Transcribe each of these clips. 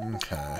Okay.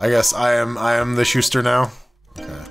I guess I am I am the Schuster now. Okay.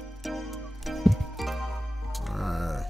Alright.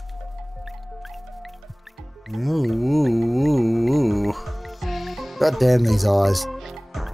Ooh. God damn these eyes.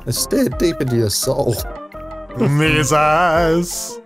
They stare deep into your soul. These eyes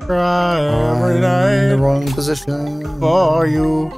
cry every I'm in the wrong position. for you.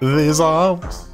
These arms.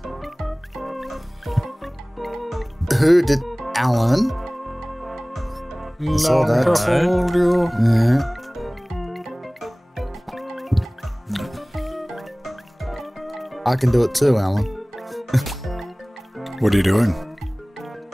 Who did Alan? saw that. hold you. Yeah. I can do it too, Alan. What are you doing?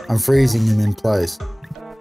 I'm freezing him in place.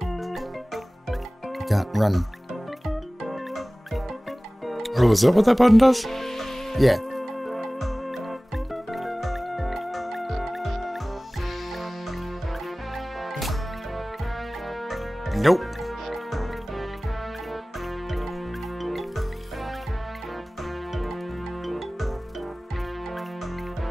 He can't run. Oh, is that what that button does? Yeah. Nope.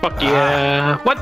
Fuck ah. yeah. What?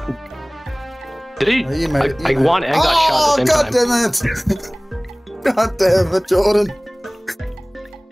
Did he? Oh, you made I, I made won and got oh, shot at the oh, God same time. damn it! God damn it, Jordan!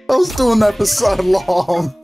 I was doing that for so long.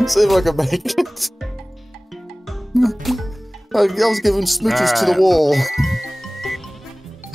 Let's see if I can make it. I I was giving smooches to the wall.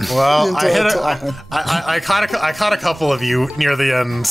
Well, I hit entire a, I, time. I, I, I caught a, I caught a couple of you near the end.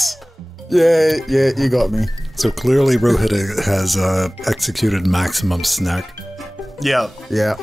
Yeah, yeah, you got me. So clearly Rohit has uh, executed maximum snack. Yeah, Yeah.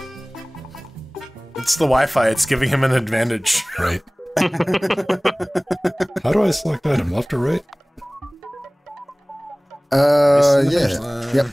it's the Wi-Fi. It's giving him an advantage. Right. How do I select item? Left or right? Uh, It's yeah. finish line. Yep.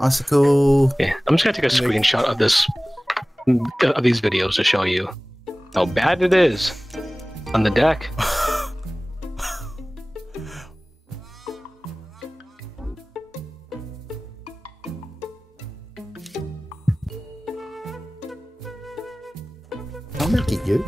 Icicle. Yeah, I'm just gonna take a screenshot of this, of these videos to show you how bad it is on the deck. I'll make it you.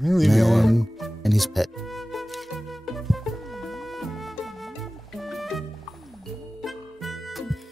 Leave me alone. And his pet.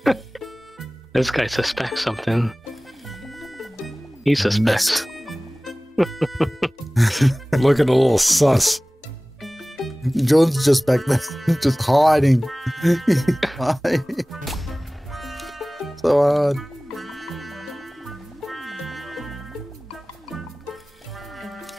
This guy suspects something. He suspects. Look at a little sus. Jordan's just back there, just hiding. Hiding. so hard.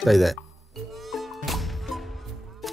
Say that.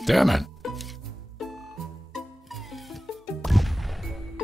Damn it.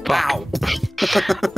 Wow.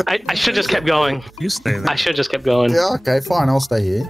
I, I should just kept going. You stay there. I should just kept going. Yeah, okay, fine. I'll stay here.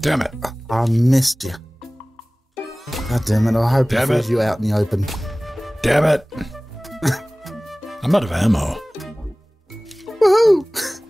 Damn it. I missed you. God damn it! I hope Damn he throws it. you out in the open. Damn it. I'm out of ammo. Woohoo!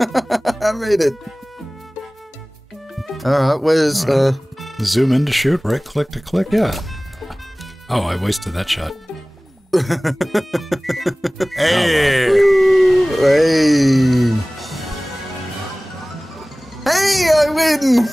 I made it. All right, where's uh? Zoom in to shoot, right click to click, yeah. Oh, I wasted that shot. Hey, Hey! Hey! I win!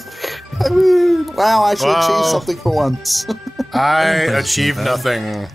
I win! Wow, I actually Wow. achieved something for once. I achieved nothing.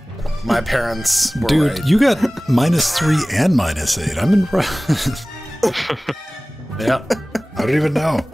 My parents were Dude, right. you got minus three and minus eight. I'm impressed. yeah. I don't even know.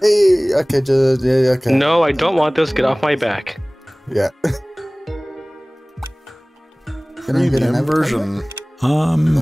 Hey! Okay, just yeah, okay. No, I don't want this. Get off my back. Yeah. Can I get an Premium version. Um,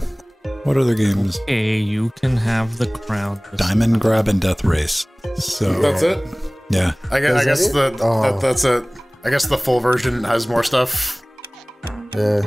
what other games? Okay, you can have the crown. this Diamond Grab and Death Race. So That's it. yeah, I guess, I guess the Oh. that, that's it. I guess the full version has more stuff. Yeah.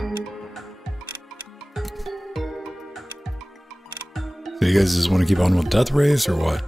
so you guys just want to keep on with Death Race or what?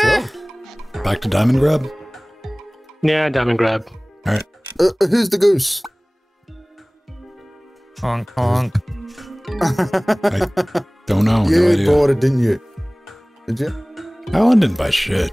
Sure. Back to Diamond Grab. Yeah, diamond grab. All right. Uh, uh, who's the goose? Honk honk. I don't know. you no bought it, didn't you? Did you? Alan didn't buy shit.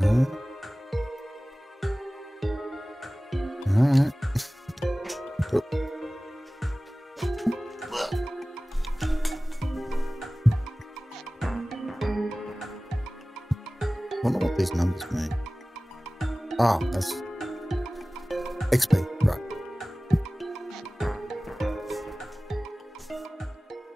Huh?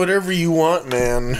Whatever you want, man.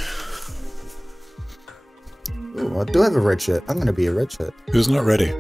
Ooh, I do have a red shirt. I'm gonna be a red shirt. Who's not ready?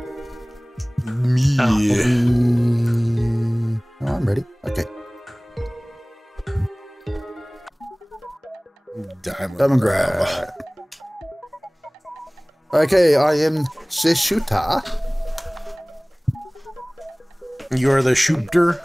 Me. Mm, oh, I'm ready. Okay. Diamond, Diamond grab. Okay, I am the shooter. You're the shooter.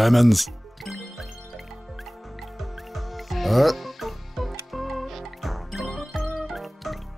Diamonds. Uh.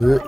Uh.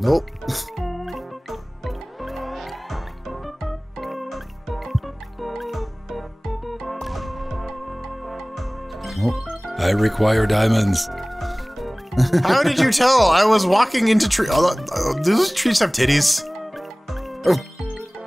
Nope. nope. I require diamonds. How did you tell? I was walking into tree. Oh, do those trees have titties?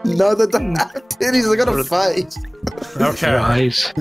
No, they don't have titties. They got a face. Okay. Rise.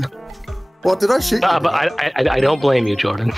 What did I shoot? Uh, with? but I, I, I don't blame you, Jordan.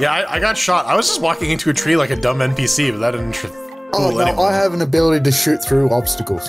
Yeah, I, I got shot. I was just walking into a tree like a dumb NPC, but that didn't. Tr- oh no, anyone. I have an ability to shoot through obstacles.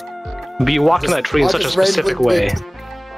But you walk in that tree in I such a specific way. picked-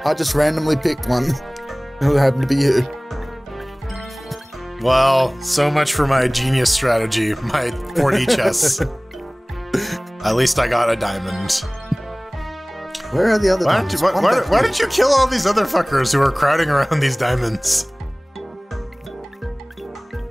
I just randomly picked one. Who happened to be you? Well, so much for my genius strategy, my 4D chess. At least I got a diamond. Where are the other Why, diamonds? did you, why, why, why did you kill all these other fuckers who are crowding around these diamonds?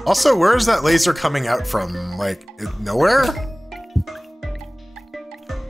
Also, where is that laser coming out from? Like, nowhere?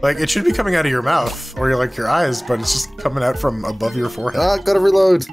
Like, it should be coming out of your mouth, or like your eyes, but it's just coming out from above your forehead. Ah, gotta reload.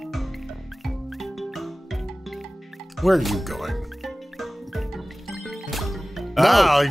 Where are you going? Ah,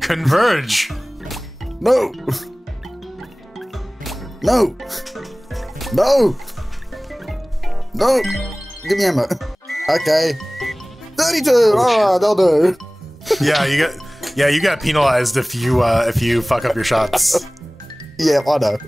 converge. No! No! No! No! Give me ammo. Okay. 32! Oh, they'll do. Yeah, you got. Yeah, you got penalized if you uh, if you fuck up your shots. Yeah, I know.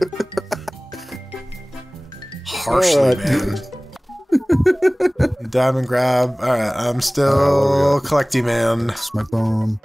Harshly, Alright. man. Diamond grab. All right, I'm still Oh, collecting, man. Smoke bomb.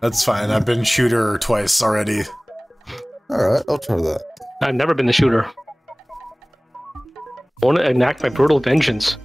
That's fine. I've been shooter twice already. Alright, I'll try that. I've never been the shooter. I want to enact my brutal vengeance.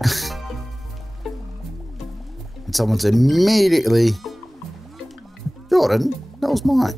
And someone's immediately. Jordan, that was mine.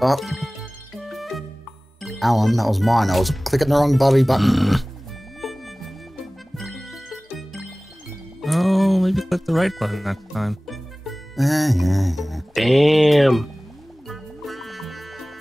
Oh. Alan, um, that was mine. I was clicking the wrong bloody button. Oh, maybe click the right button next time. Damn.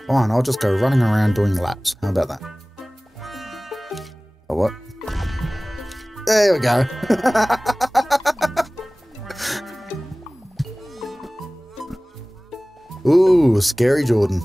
Fine, I'll just go running around doing laps. How about that? Oh, what? There we go. Ooh, scary Jordan.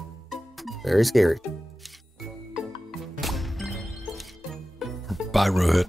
Very scary. Bye, Rohit.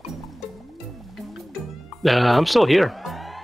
Uh, I'm still here.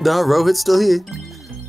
No, Rohit's still here.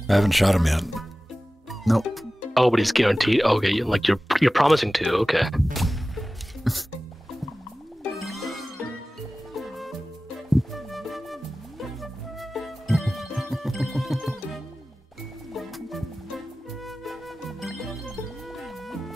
I haven't shot him yet. Nope. Oh, but he's guaranteed. Okay, like you're you're promising to. Okay.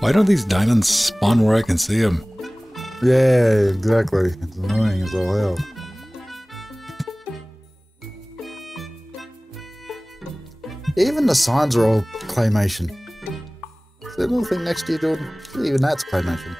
Why don't these diamonds spawn where I can see them? Yeah, exactly. It's annoying as all hell. Even the signs are all claymation. Is that little thing next to you, Jordan? Even that's claymation.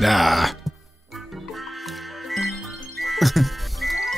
Nah.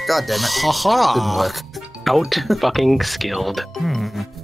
God damn it. Haha. Didn't work. Out fucking skilled. Hmm.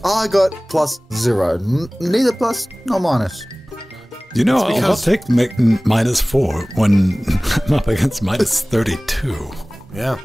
I got plus zero. N- neither plus nor minus. You know, I'll, I'll take mi- n- minus four when I'm up against minus 32. Yeah.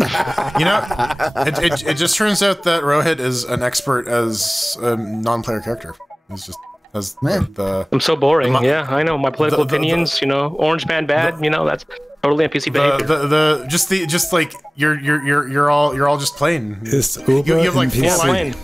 You know, it, it, it just turns out that Rohit is an expert as a non-player character. He's just As Man. the I'm so boring. The yeah, I know my political the- the- opinions. you know, Orange Man bad. you know, that's totally NPC the, behavior. the the just the just like you're you're you're you're all you're all just playing. Is You, Uber you have like NPC? four yeah, lines.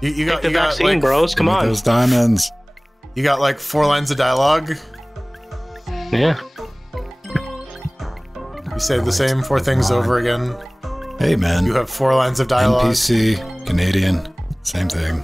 Fine. You, you got The you got vaccine, like bros. Come on. Those diamonds. you got like four lines of dialogue. Yeah. You say the same four things over again. Hey, man. You have four lines of dialogue. NPC, Canadian, same thing.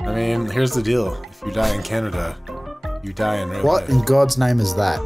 I mean, here's the deal: if you die in Canada, you die in real What life. in God's name is that?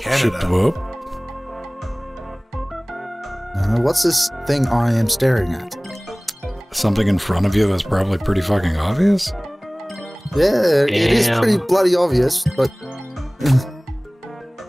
Canada. whoop. Uh, what's this thing I am staring at? Something in front of you that's probably pretty fucking obvious. Yeah, it is pretty bloody obvious, but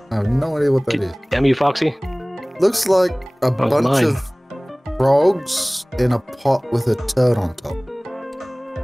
I have no idea what that is. Damn you, Foxy. Looks like a was bunch mine. of frogs in a pot with a turd on top.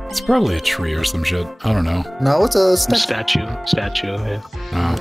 It's probably a tree or some shit. I don't know. No, it's a statue. Statue. Statue. Yeah. No.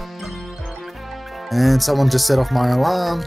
And someone just set off my alarm.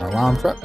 My alarm trap.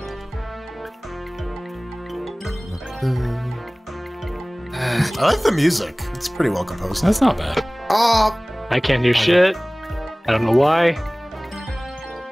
I like the music. It's pretty well composed. That's not bad. Ah! I can't hear shit. I don't know why.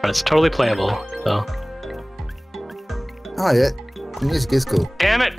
But it's totally playable. So. Oh, yeah. The music is cool. Damn it!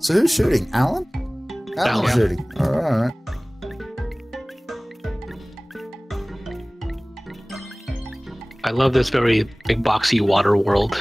so who's shooting? Alan? Alan's Alan. shooting. Alright. I love this very big boxy water world.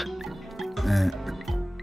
Uh,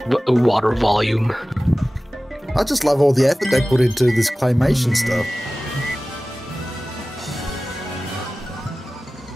W- water volume. I just love all the effort they put into this claymation stuff.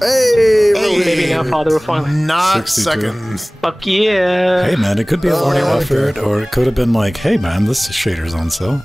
Hey, Rowan. Maybe now, Father, we're finally. Not 62. seconds. Fuck yeah! Hey, man, it could be a Oh, learning effort, or it could have been like, hey, man, this shader's on sale.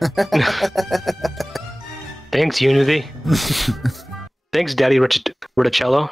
Thanks, Unity. Thanks, Daddy Rich- Riccitiello.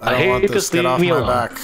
I I hate this. this, Get leave off me my alone. back.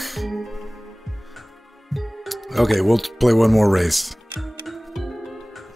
Okay, we'll play one more race.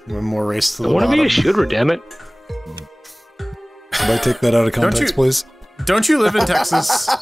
One more race to the I the want to be a shooter, damn it. Somebody take that out of Don't context, you- please. Don't you live in Texas?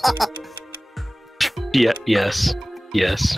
Yeah, yes. Yes.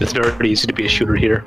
it's very easy to be a shooter here.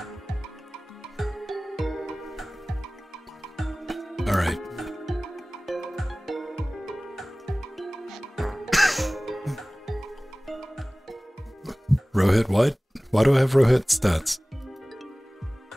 Rohit, what? Why do I have Rohit stats?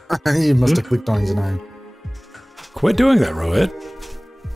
you must have hmm? clicked on his name. Quit doing that, Rohit.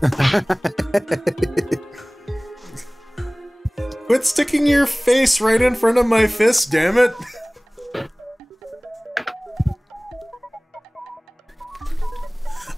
Quit sticking your face right in front of my fist, damn it.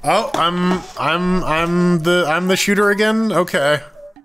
Oh, I'm I'm I'm the I'm the shooter again? Okay.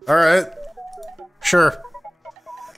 Alright. Sure.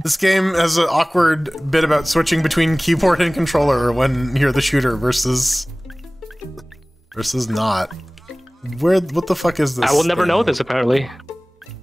This game has an awkward bit about switching between keyboard and controller when you're the shooter versus versus not. Where what the fuck is this? I will never thing? know this, apparently.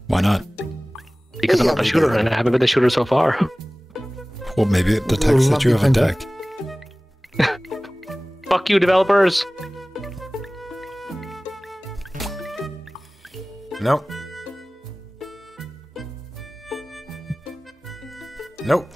Why not? Because I'm not the shooter, and I haven't been the shooter so far. Well, maybe it detects that you have a deck. Fuck you, developers! Nope. Nope.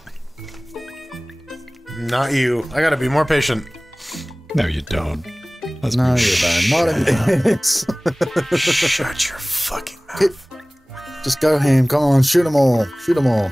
Not you. I gotta be more patient. No, you don't. That's No, you don't. Not in this. Shut your fucking mouth. Just go ham. Come on, shoot them all. Shoot them all.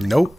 Nope.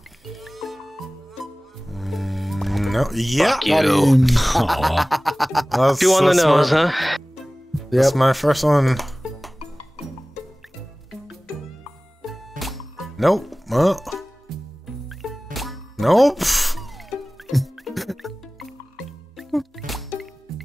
Mm, No. Yeah. Fuck you. him. Aw. That's, Two on the nose, my, huh? That's Yep. my first one. Nope. Well. Nope.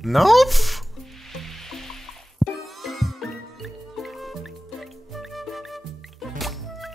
nope.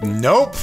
Nope.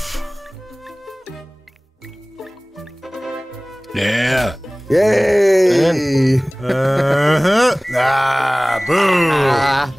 yeah. Yay! Uh-huh. Ah, boo. Ah.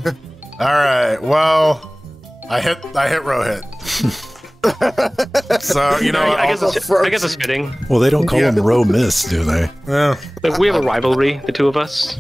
All right. Well, I hit. I hit Rohit. so you know, I, I guess it's, I guess it's fitting. Well, they don't call Yeah. them row miss, do they? yeah. Like, we have a rivalry, the two of us.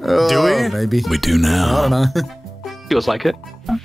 Do we? Oh, maybe. We do now. I don't know. Feels like it. I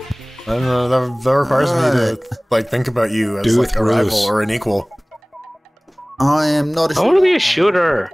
don't know. That, that requires me to like think about you as Do like a Bruce. rival or an equal. I am not a I want to be a shooter.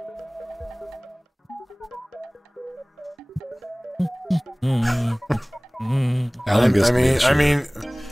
Alan I, gets I mean, I mean,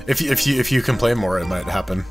if you, if you if you can play more, it might happen.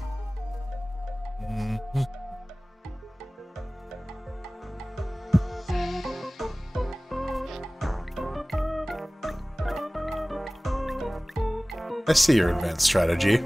I see your advanced strategy.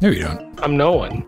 no, you don't. I'm no one.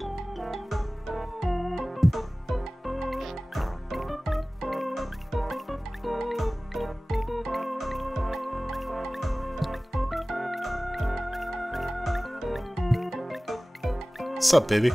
Up, baby?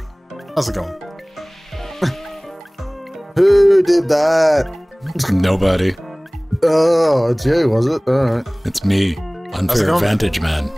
How's it going? Who did that? Nobody. Oh, it's you, was it? Alright. It's me. How's it Unfair going? advantage man.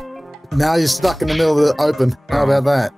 Now you're stuck in the middle of the open. How about that?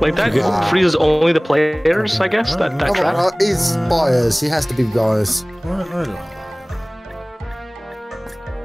Like that freezes only the players, I guess. That that Come on, trap. uh, he's biased. He has to be biased. What- what do I-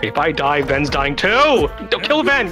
If I die, Ben's dying too. Don't kill Ben.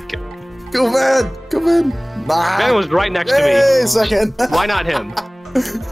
Come in! Come in! Nah! Ben was right next to Hey, me. second! Why not him?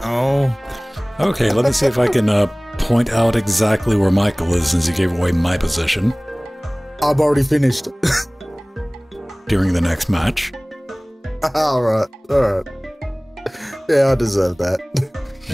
Oh, Okay, let me see if I can uh, point out exactly where Michael is since he gave away my position I've already finished. during the next match. alright, alright. Yeah, I deserve that.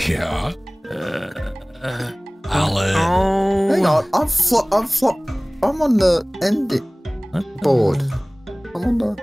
Yeah. Uh, Alan. Hang on, I'm flo- I'm flo- I'm on the ending what? board. I'm on the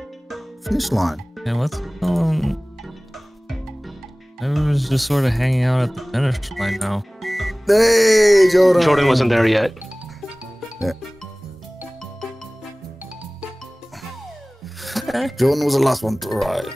finish line. Yeah, what's going? Everyone's just sort of hanging out at the finish line now. Hey, Jordan! Jordan wasn't there yet. Jordan was the last one to arrive.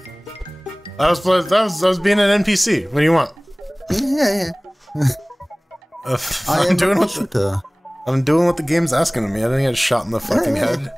That was that was that was being an NPC. What do you want? Yeah, yeah. Uh, I I'm doing what the. I'm doing what the game's asking of me. I didn't get shot in the fucking head.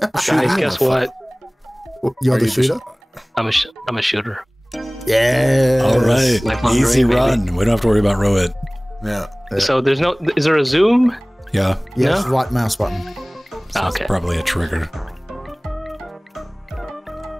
Guys, guess what? You're Are the you shooter? I'm a sh- I'm a shooter. Yeah. All right. Lifelong Easy dream, baby. run. We don't have to worry about Rohit. Yeah. So there's no. Is there a zoom? Yeah. Yes, No? right mouse button. So Okay. It's probably a trigger.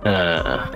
Uh,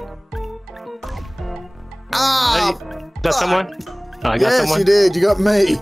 Ah! is that someone? Oh, I got yes, someone. you did. You got me.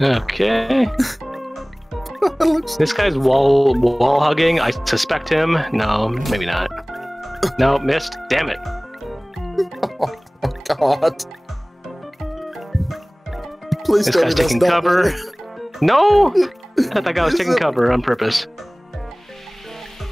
Okay. Looks- This guy's wall wall hugging. I suspect him. No, maybe not. No, missed. Damn it. oh, God. Please This guy's taking cover. No! I thought that guy was taking cover on purpose.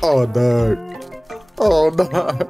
Oh no. Oh no.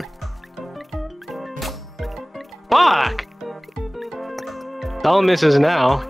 Fuck! All misses now.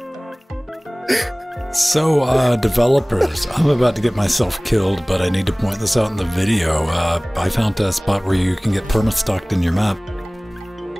So, uh, developers, I'm about to get myself killed, but I need to point this out in the video. Uh, I found a spot where you can get perma-stucked in your map.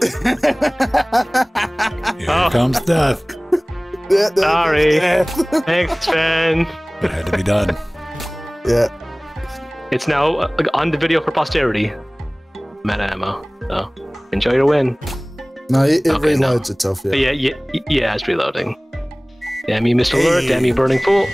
Here Oh. Yeah, comes death. Sorry. Yeah. Thanks, Ben. It had to be done. yeah. It's now uh, on the video for posterity. Meta ammo. So enjoy your win. No, it, it Okay, no. reloads itself. Yeah. Yeah, yeah, yeah, it's reloading. Damn you, Mr. Alert. Damn you, Burning Fool.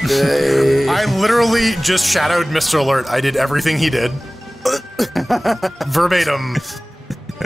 Hey. I literally just shadowed Mr. Alert. I did everything he did. Verbatim.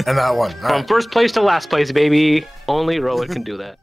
And that one. All From right. first place to last place, baby. Only Rowan can do that.